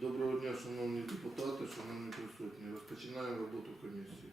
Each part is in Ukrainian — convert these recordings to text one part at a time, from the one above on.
Доброго дня, шановні депутати, шановні присутні. Розпочинаємо роботу комісії.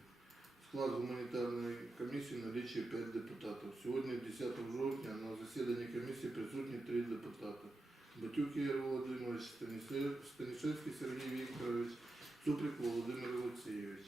Склад гуманітарної комісії налічує 5 депутатів. Сьогодні, 10 жовтня, на засіданні комісії присутні 3 депутати. Батюк Ігор Володимирович, Станішевський Сергій Вікторович, Цуприк Володимир Олексійович.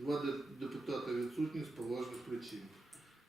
Два де- депутати відсутні з поважних причин.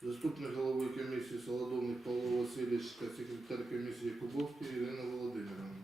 Заступник голови комісії Солодовник Павло Васильович та секретар комісії Кубовський Ірина Володимировна.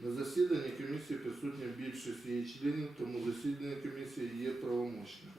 На засіданні комісії присутня більшість її членів, тому засідання комісії є правомочним.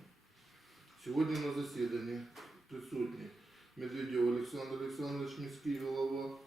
Сьогодні на засіданні присутні Медведєв Олександр Олександрович, міський голова,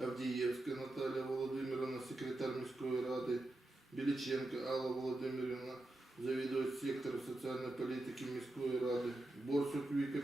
Авдієвська Наталія Володимирівна, секретар міської ради, Біліченко Алла Володимирівна, завідувач сектору соціальної політики міської ради, Борсук Віка,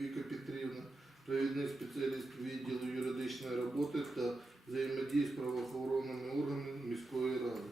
Віка Петрівна, провідний спеціаліст відділу юридичної роботи та взаємодії з правоохоронними органами міської ради.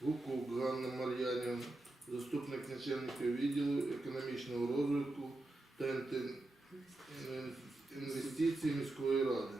Гукук Ганна Мар'янівна, заступник начальника відділу економічного розвитку та інвестицій міської ради.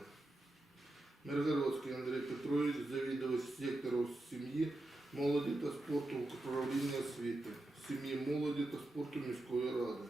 Миргородський Андрій Петрович, завідувач сектору сім'ї, молоді та спорту управління освіти, сім'ї молоді та спорту міської ради.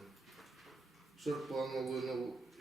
Шарпан Олена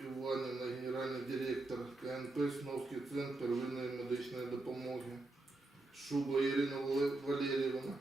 Іванівна, генеральний директор КНП Сновський центр первинної медичної допомоги. Шуба Ірина Вале- Валеріївна,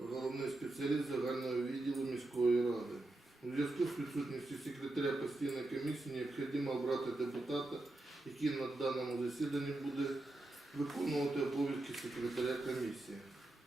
головний спеціаліст загального відділу міської ради. У зв'язку з відсутністю секретаря постійної комісії необхідно обрати депутата, який на даному засіданні буде виконувати обов'язки секретаря комісії.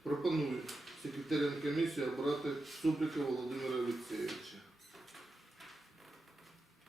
Пропоную секретарем комісії обрати Суприка Володимира Олексійовича.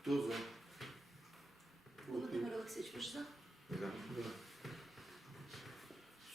Хто за? Олексійович, ви ж за? Да.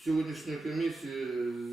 Сьогоднішньої комісії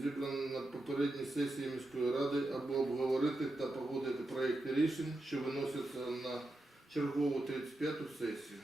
зібрано на попередній сесії міської ради або обговорити та погодити проекти рішень, що виносяться на чергову 35-ту сесію.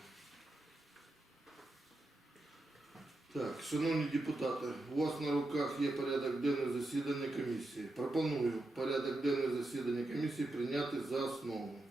Так, шановні депутати, у вас на руках є порядок денний засідання комісії. Пропоную порядок денний засідання комісії прийняти за основу.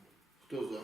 Хто за?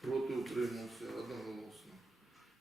Проти утримався одноголосно.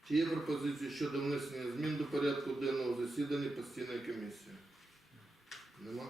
Чи є пропозиції щодо внесення змін до порядку денного засідання постійної комісії? Нема?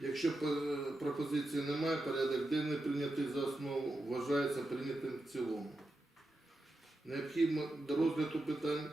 Якщо е, пропозиції немає, порядок денний прийнятий за основу вважається прийнятим в цілому. Необхідно до розгляду питань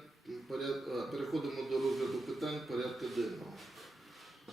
поряд- переходимо до розгляду питань порядку денного.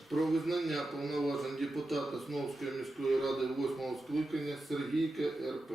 Про визнання повноважень депутата Сновської міської ради 8 скликання Сергійка РП.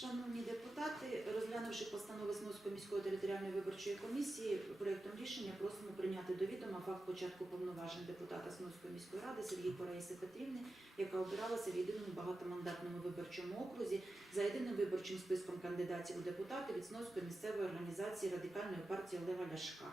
Шановні депутати, розглянувши постанови Смольської міської територіальної виборчої комісії, проєктом рішення просимо прийняти до відома факт початку повноважень депутата Смольської міської ради Сергій Раїси Петрівни, яка обиралася в єдиному багатомандатному виборчому окрузі за єдиним виборчим списком кандидатів у депутати від Смольської місцевої організації радикальної партії Олега Ляшка.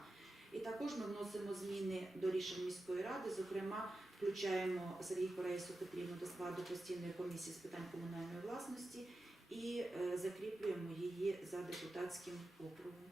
І також ми вносимо зміни до рішень міської ради. Зокрема, включаємо Сергій Раїсу Петрівну до складу постійної комісії з питань комунальної власності і е, закріплюємо її за депутатським округом.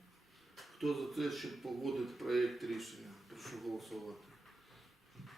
Хто за те, щоб погодити проєкт рішення? Прошу голосувати.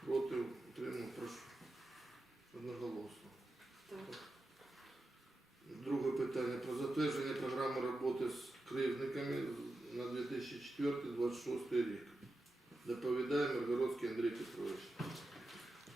Проти утримав, прошу. Одноголосно. Так. Друге питання про затвердження програми роботи з кривдниками на 2004-2026 рік. Доповідає Миргородський Андрій Петрович.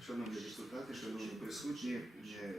Шановні депутати, шановні присутні, е,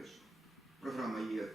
програма є е,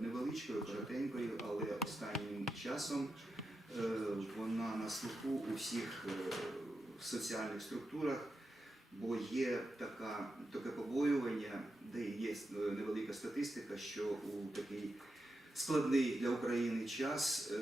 невеличкою, коротенькою, але останнім часом е, вона на слуху у всіх е, соціальних структурах, бо є така, таке побоювання, де є невелика статистика, що у такий складний для України час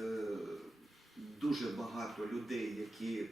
дуже багато людей, які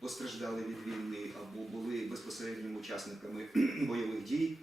постраждали від війни або були безпосередніми учасниками бойових дій,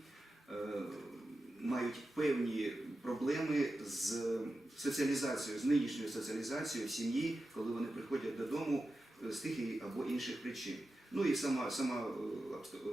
мають певні проблеми з соціалізацією, з нинішньою соціалізацією сім'ї, коли вони приходять додому е, з тих або інших причин. Ну і сама, сама, е, е,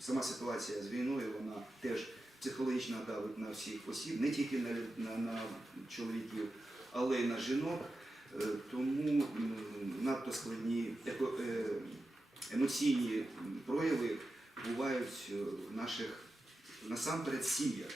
сама ситуація з війною, вона теж психологічно давить на всіх осіб, не тільки на, на, на чоловіків, але й на жінок. Тому надто складні емоційні прояви бувають в наших насамперед сім'ях.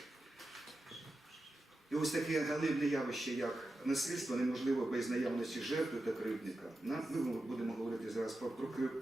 І ось таке ганебне явище, як насильство, неможливо без наявності жертви та кривдника. Ми будемо говорити зараз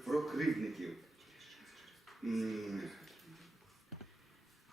про, кривдників.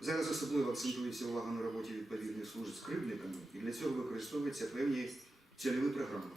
Зараз особливо акцентується увага на роботі відповідних служб з кривдниками, і для цього використовуються певні цільові програми.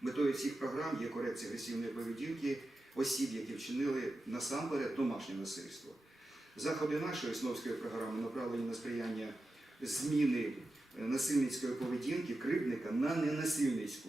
Метою цих програм є корекція агресивної поведінки осіб, які вчинили насамперед домашнє насильство. Заходи нашої основської програми направлені на сприяння зміни е, насильницької поведінки кривдника на ненасильницьку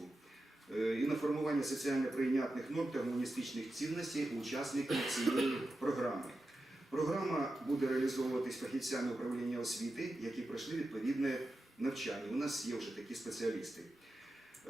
е, і на формування соціально прийнятних норм та гуманістичних цінностей учасників цієї програми. Програма буде реалізовуватись фахівцями управління освіти, які пройшли відповідне навчання. У нас є вже такі спеціалісти.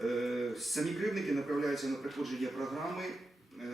Е, Самі кривдники направляються на проходження програми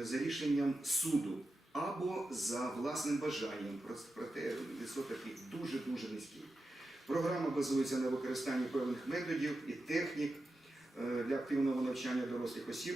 за рішенням суду або за власним бажанням. Проте відсоток їх дуже-дуже низький. Програма базується на використанні певних методів і технік е, для активного навчання дорослих осіб,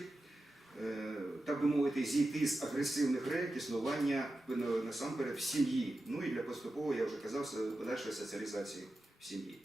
е, так би мовити, зійти з агресивних реалій існування е, насамперед в сім'ї. Ну і для поступового, я вже казав, подальшої соціалізації в сім'ї.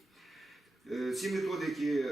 Ці методики,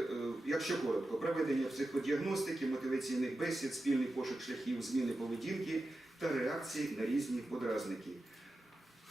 якщо коротко, проведення психодіагностики, мотиваційних бесід, спільний пошук шляхів зміни поведінки та реакцій на різні подразники.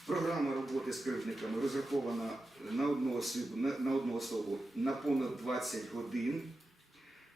Програма роботи з кривдниками розрахована на одну особу на, на одну особу на понад 20 годин.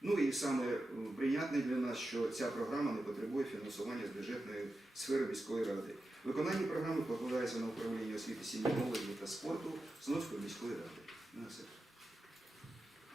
Ну і саме е, приємне для нас, що ця програма не потребує фінансування з бюджетної сфери міської ради. Виконання програми покладається на управління освіти сім'ї, молоді та спорту Сновської міської ради. На все.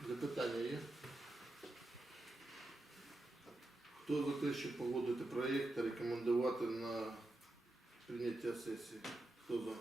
Запитання є? Хто за те, щоб погодити проєкт та рекомендувати на прийняття сесії? Хто за?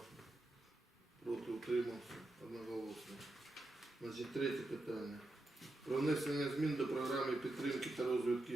Проти утримався? Одноголосно. Значить, третє питання. Про внесення змін до програми підтримки та розвитку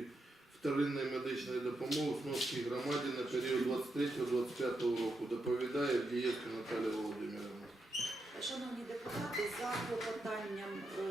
вторинної медичної допомоги в Сновській громаді на період 23-25 року. Доповідає Дієвська Наталія Володимирівна. Шановні депутати, за клопотанням е,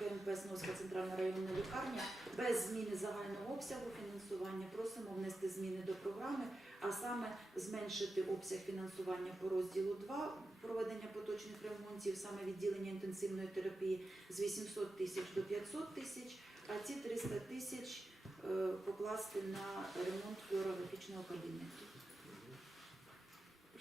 КМП Сновська центральна районна лікарня без зміни загального обсягу фінансування просимо внести зміни до програми, а саме зменшити обсяг фінансування по розділу 2 проведення поточних ремонтів, саме відділення інтенсивної терапії з 800 тисяч до 500 тисяч, а ці 300 тисяч е, покласти на ремонт флюорографічного кабінету.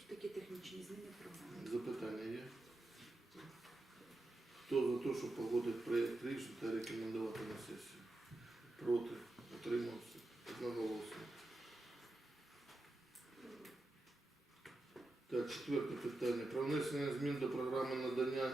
Такі технічні зміни програми. Запитання є? Хто за те, щоб погодити проєкт рішення та рекомендувати на сесію? Проти? Утримався? Одноголосно. Так, четверте питання. Про внесення змін до програми надання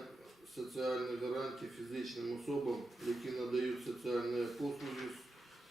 соціальних гарантій фізичним особам, які надають соціальні послуги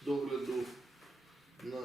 з догляду на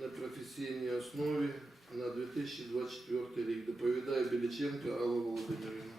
непрофесійній основі на 2024 рік. Доповідає Біліченко Алла Володимирівна.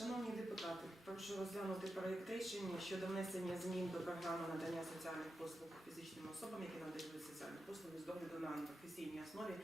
Шановні депутати, прошу розглянути проєкт рішення щодо внесення змін до програми надання соціальних послуг фізичним особам, які надають соціальні послуги з догляду на професійній основі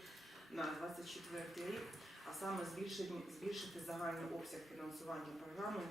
на 24 рік, а саме збільшити, збільшити загальний обсяг фінансування програми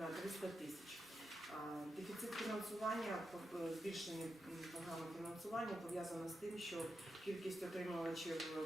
на 300 тисяч. Дефіцит фінансування, е, збільшення програми фінансування пов'язано з тим, що кількість отримувачів е,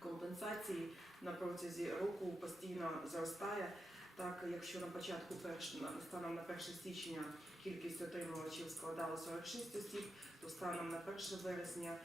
компенсації на протязі року постійно зростає. Так, якщо на початку перш, станом на 1 січня кількість отримувачів складала 46 осіб, то станом на 1 вересня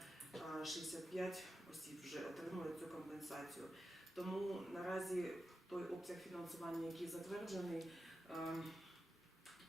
65 осіб вже отримують цю компенсацію. Тому наразі той обсяг фінансування, який затверджений,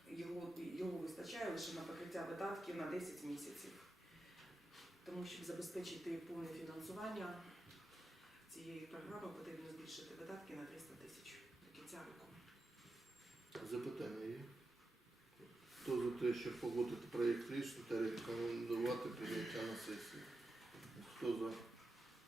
його, його вистачає лише на покриття видатків на 10 місяців. Тому щоб забезпечити повне фінансування цієї програми, потрібно збільшити видатки на 300 тисяч до кінця року. Запитання є? Хто за те, щоб погодити проєкт рішення та рекомендувати прийняття на сесії? Хто за?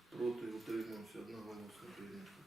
Проти? Утримався? Одноголосно прийнято.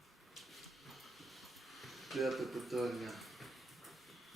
П'яте питання.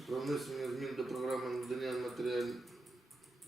Про внесення змін до програми надання матеріаль...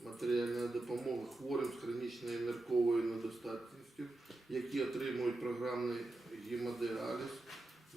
матеріальної допомоги хворим з хронічною нирковою недостатністю, які отримують програмний гемодіаліз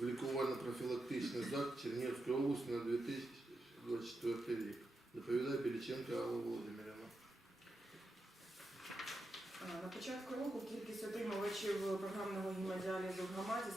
в лікувально-профілактичний заклад Чернігівської області на 2024 рік. Доповідає Біліченко Алла Володимирівна. Е, На початку року кількість отримувачів програмного гемодіалізу в громаді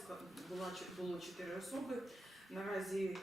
була було 4 особи. Наразі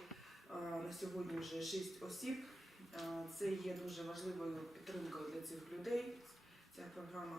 е, на сьогодні вже 6 осіб. Е, Це є дуже важливою підтримкою для цих людей. Ця програма.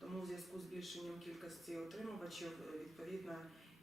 Тому в зв'язку з збільшенням кількості отримувачів, відповідно,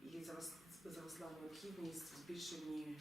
і зарос- зросла необхідність в збільшенні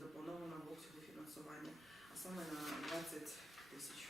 запланованого обсягу фінансування, а саме на 20 тисяч.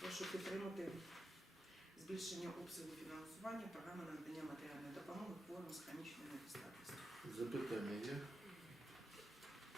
Прошу підтримати збільшення обсягу фінансування програми надання матеріальної допомоги хворим з хронічною недостатністю. Запитання є?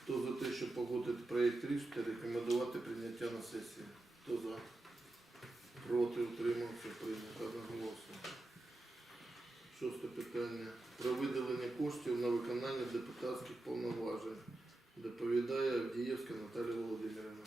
Хто за те, щоб погодити проєкт рішення, рекомендувати прийняття на сесії? Хто за? Проти утримався, прийнято одноголосно. Шосте питання. Про виділення коштів на виконання депутатських повноважень. Доповідає Авдієвська Наталія Володимирівна.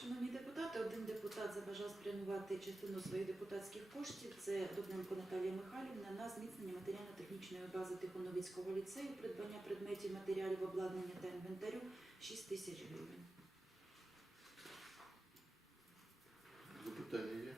Шановні депутати, один депутат забажав спрямувати частину своїх депутатських коштів. Це Дубненко Наталія Михайлівна на зміцнення матеріально-технічної бази Тихоновицького ліцею, придбання предметів, матеріалів, обладнання та інвентарю 6 тисяч гривень. Запитання є?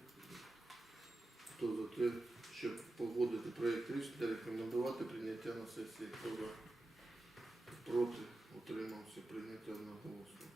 Хто за те, щоб погодити проєкт рішення, рекомендувати прийняття на сесії? Хто за? Проти? Утримався, прийняття одноголосно.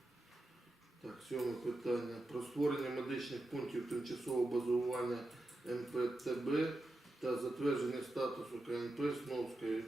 Так, сьоме питання. Про створення медичних пунктів тимчасового базування МПТБ та затвердження статусу КНП Сновської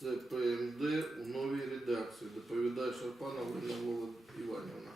ЦПМД у новій редакції. Доповідає Шарпана Олена Іванівна.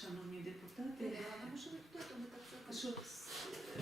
Шановні депутати, А депутати, ми так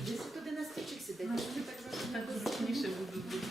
що закажемо? 10-11 чик сидить. Ну, Ми так так зручніше буде. бути.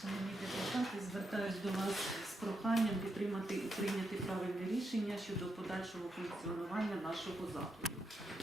Шановні депутати, звертаюсь до вас з проханням підтримати і прийняти правильне рішення щодо подальшого функціонування нашого закладу.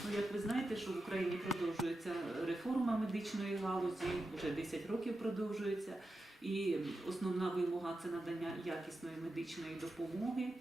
Ну, як ви знаєте, що в Україні продовжується реформа медичної галузі, вже 10 років продовжується, і основна вимога це надання якісної медичної допомоги.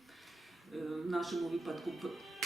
Е, В нашому випадку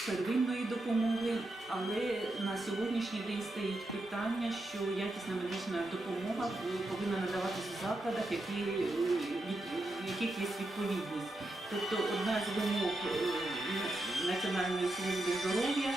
первинної допомоги, але на сьогоднішній день стоїть питання, що якісна медична допомога повинна надаватися в закладах, які, е, в яких є відповідність. Тобто одна з вимог е, Національної служби здоров'я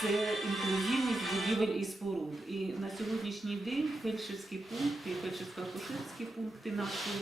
це інклюзивність будівель і споруд. І на сьогоднішній день фельдшерські пункти, фельдшерсько-акушерські пункти нашої,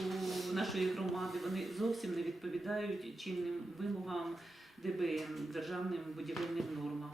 нашої громади вони зовсім не відповідають чинним вимогам ДБН, державним будівельним нормам.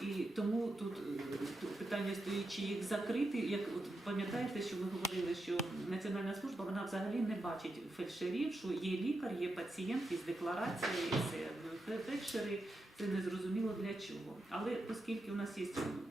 І тому тут, е, питання стоїть, чи їх закрити. Як от пам'ятаєте, що ми говорили, що Національна служба вона взагалі не бачить фельдшерів, що є лікар, є пацієнт, є декларація, і все. Фе- Фельдшери це не зрозуміло для чого. Але оскільки у нас є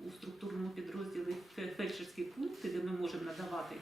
у структурному підрозділі фе- фельдшерські пункти, де ми можемо надавати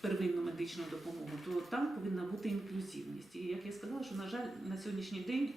первинну медичну допомогу, то там повинна бути інклюзивність. І як я сказала, що на жаль, на сьогоднішній день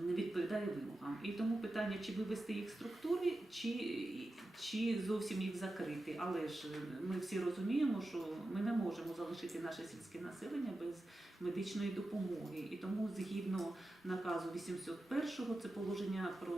не відповідає вимогам. І тому питання, чи вивести їх структури, чи, чи зовсім їх закрити. Але ж ми всі розуміємо, що ми не можемо залишити наше сільське населення без медичної допомоги. І тому згідно наказу 801-го, це положення про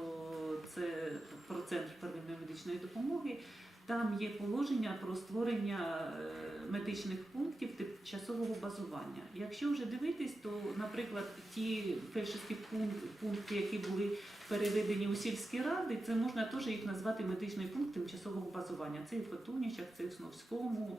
це про центр первинної медичної допомоги. Там є положення про створення е, медичних пунктів тимчасового базування. Якщо вже дивитись, то, наприклад, ті фельдшерські пунк- пункти, які були переведені у сільські ради, це можна теж їх назвати медичний пункт тимчасового базування. Це і в Фотунічах, це і в Сновському,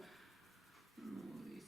ну,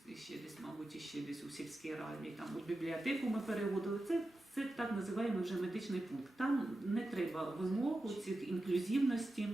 і- ще десь, мабуть, і ще десь у сільській раді, там у бібліотеку ми переводили. Це, це так називаємо вже медичний пункт. Там не треба вимогу цих інклюзивності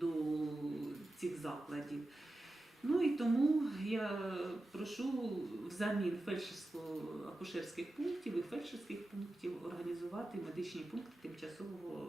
до цих закладів. Ну і тому я прошу взамін фельдшерсько-акушерських пунктів і фельдшерських пунктів організувати медичні пункти тимчасового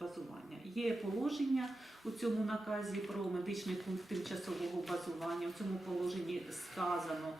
базування. Є положення у цьому наказі про медичний пункт тимчасового базування. У цьому положенні сказано.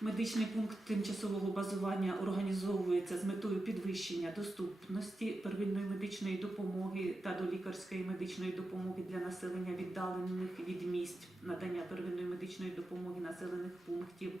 Медичний пункт тимчасового базування організовується з метою підвищення доступності первинної медичної допомоги та до лікарської медичної допомоги для населення віддалених від місць надання первинної медичної допомоги населених пунктів.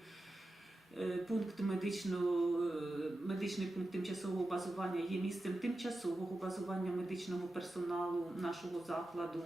Е, Пункт медичного, е, медичний пункт тимчасового базування є місцем тимчасового базування медичного персоналу нашого закладу.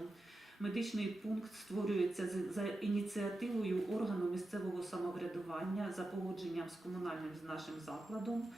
Медичний пункт створюється за ініціативою органу місцевого самоврядування за погодженням з комунальним з нашим закладом.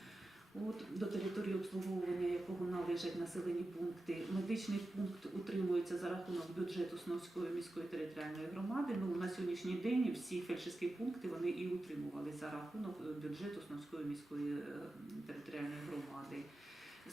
От, до території обслуговування якого належать населені пункти. Медичний пункт утримується за рахунок бюджету Сновської міської територіальної громади. Ну на сьогоднішній день всі фельдшерські пункти вони і утримували за рахунок е, бюджету Сновської міської е, територіальної громади.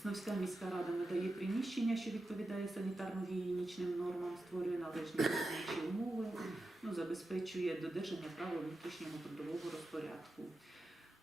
Сновська міська рада надає приміщення, що відповідає санітарно-гігієнічним нормам, створює належні робочі умови, ну, забезпечує додержання правил внутрішнього трудового розпорядку.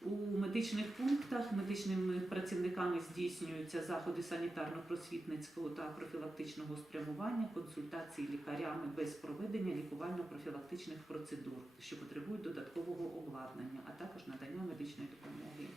У медичних пунктах медичними працівниками здійснюються заходи санітарно-просвітницького та профілактичного спрямування, консультації лікарями без проведення лікувально-профілактичних процедур, що потребують додаткового обладнання, а також надання медичної допомоги.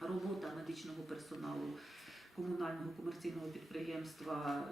Робота медичного персоналу комунального комерційного підприємства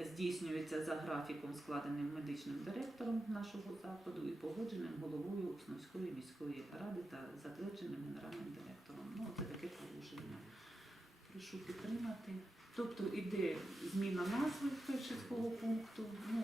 е, здійснюється за графіком, складеним медичним директором нашого закладу і погодженим головою Основської міської ради та затвердженим генеральним директором. Ну, це таке положення. Прошу підтримати. Тобто іде зміна назви першицького пункту, ну,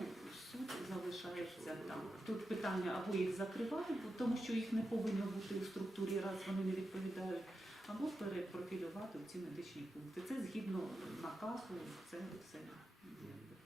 суд залишається там. Тут питання або їх закривають, тому що їх не повинно бути у структурі, раз вони не відповідають, або перепрофілювати ці медичні пункти. Це згідно наказу, це все.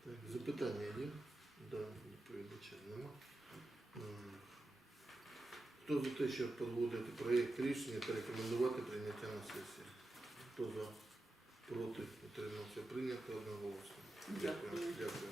Так, запитання є? Да, доповідача нема. Хто за те, щоб погодити проєкт рішення та рекомендувати прийняття на сесії? Хто за? Проти? Утримався? Прийнято одноголосно. Дякую. Дякую.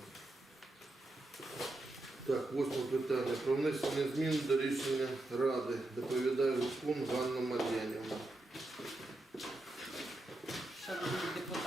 Так, восьме питання. Про внесення змін до рішення Ради. Доповідає Гукун Ганна Мар'янівна.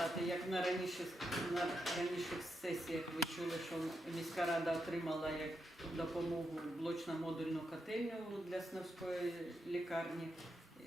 Шановні як на раніше на раніших сесіях ви чули, що міська рада отримала як допомогу блочно-модульну котельню для Сновської лікарні,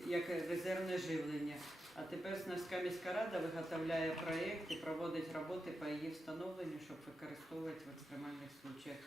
як резервне живлення. А тепер Сновська міська рада виготовляє проєкт і проводить роботи по її встановленню, щоб використовувати в екстремальних случаях.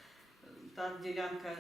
Та ділянка,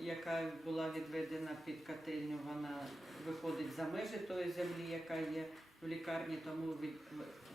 яка була відведена під котельню, вона виходить за межі тої землі, яка є в лікарні, тому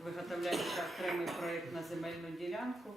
виготовляється окремий проєкт на земельну ділянку,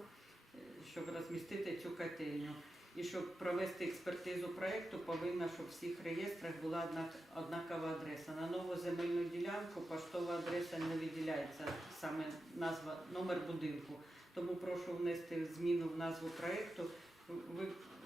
е, щоб розмістити цю котельню. І щоб провести експертизу проєкту, повинна, щоб в всіх реєстрах була однакова адреса. На нову земельну ділянку поштова адреса не виділяється, саме назва, номер будинку. Тому прошу внести зміну в назву проєкту,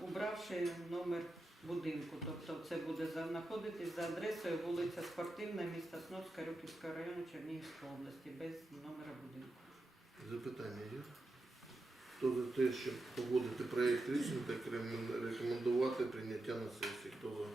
убравши номер будинку. Тобто це буде знаходитись за адресою вулиця Спортивна, міста Сновська, Рюківського району Чернігівської області, без номера будинку. Запитання є? Хто за те, щоб погодити проєкт рішення та рекомендувати прийняття на сесії? Хто за?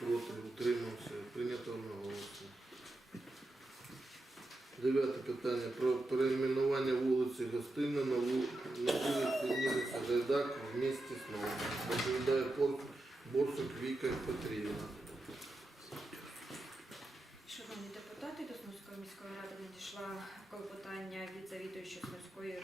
Проти? Утримався? Прийнято одноголосно. Дев'яте питання про перейменування вулиці Гостина на, вулиці Ніни Гайдак в місті Снова. Доповідає порт Борсук Віка Петрівна. Шановні депутати, до Сумської міської ради надійшла клопотання від завідуючого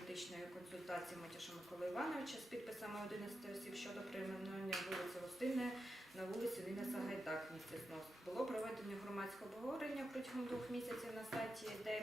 Юридичної консультації Матяша Миколи Івановича з підписами 11 осіб щодо прийменування вулиці Гостинної на вулиці Ніна Сагайдак місяць. Було проведено громадське обговорення протягом двох місяців на сайті, де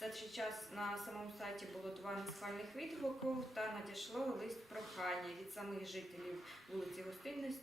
за цей час на самому сайті було два несхвальних відгуку та надійшло лист прохання від самих жителів вулиці Гостинної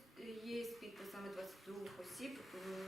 з підписами 22 осіб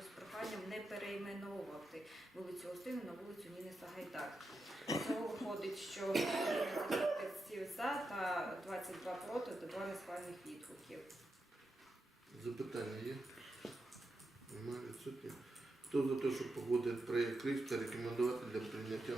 з проханням не перейменовувати вулицю Гостину на вулицю Ніни Сагайдак. Цього виходить, що 35 за та 22 проти та два несхвальних відгуків. Запитання є? Хто за те, щоб погодити проєкт рішення рекомендувати для прийняття?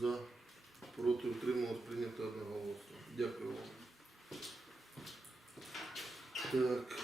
За, проти, утрималось, прийнято одноголосно. Дякую вам. Так,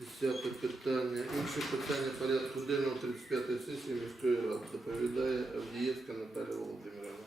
десяте питання. Інше питання порядку денного 35 сесії міської ради. Доповідає Авдієвська Наталія Володимирівна.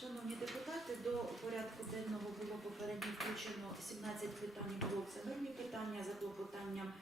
Шановні депутати, до порядку денного було попередньо включено 17 питань блок. Мирні питання. За клопотанням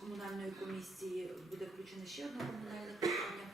комунальної комісії буде включено ще одне комунальне питання.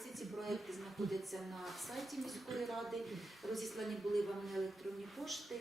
Всі ці проекти знаходяться на сайті міської ради. Розіслані були вам на електронні пошти.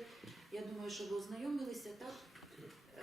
Я думаю, що ви ознайомилися. Так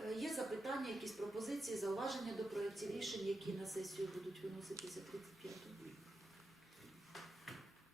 Е, є запитання, якісь пропозиції, зауваження до проєктів рішень, які на сесію будуть виноситися 35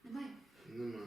Немає? Немає.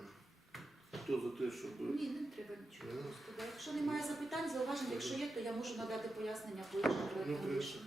Хто за те, щоб... Ні, не треба нічого. Нема? Просто, да. Якщо немає запитань, зауважень, якщо є, то я можу надати пояснення по іншому Ну, принципі,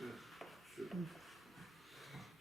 все.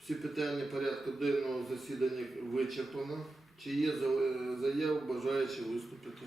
Всі питання порядку денного засідання вичерпано. Чи є за- заяви, бажаючі виступити?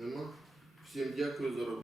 Нема? Всім дякую за роботу.